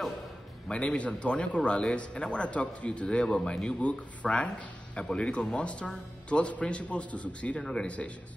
Hello, my name is Antonio Corrales and I want to talk to you today about my new book, Frank, A Political Monster, 12 Principles to Succeed in Organizations.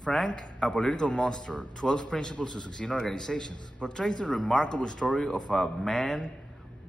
Frank, A Political Monster, 12 Principles to Succeed in Organizations portrays the remarkable story of a man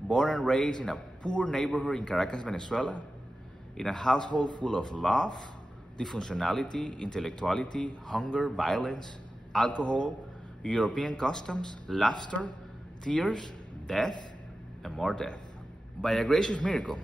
born and raised in a poor neighborhood in Caracas, Venezuela, in a household full of love, dysfunctionality, intellectuality, hunger, violence, alcohol, European customs, laughter, tears, death, and more death. By a gracious miracle,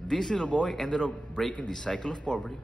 this little boy ended up breaking the cycle of poverty,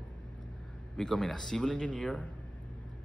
becoming a civil engineer,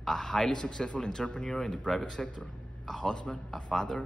a highly successful entrepreneur in the private sector, a husband, a father,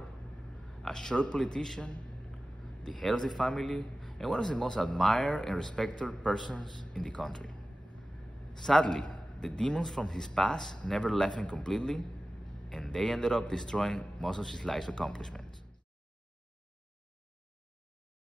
a shrewd politician, the head of the family, and one of the most admired and respected persons in the country. Sadly, the demons from his past never left him completely, and they ended up destroying most of his life's accomplishments.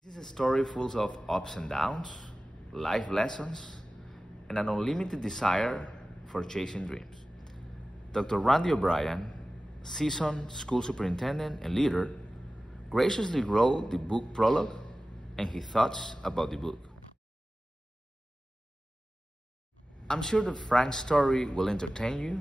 This is a story full of ups and downs, life lessons, and an unlimited desire for chasing dreams. Dr. Randy O'Brien, seasoned school superintendent and leader, graciously wrote the book prologue and his thoughts about the book. I'm sure that Frank's story will entertain you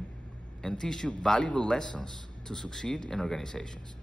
and teach you valuable lessons to succeed in organizations.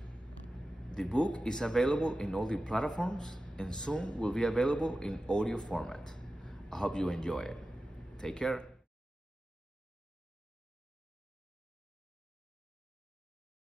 The book is available in all the platforms and soon will be available in audio format. I hope you enjoy it. Take care.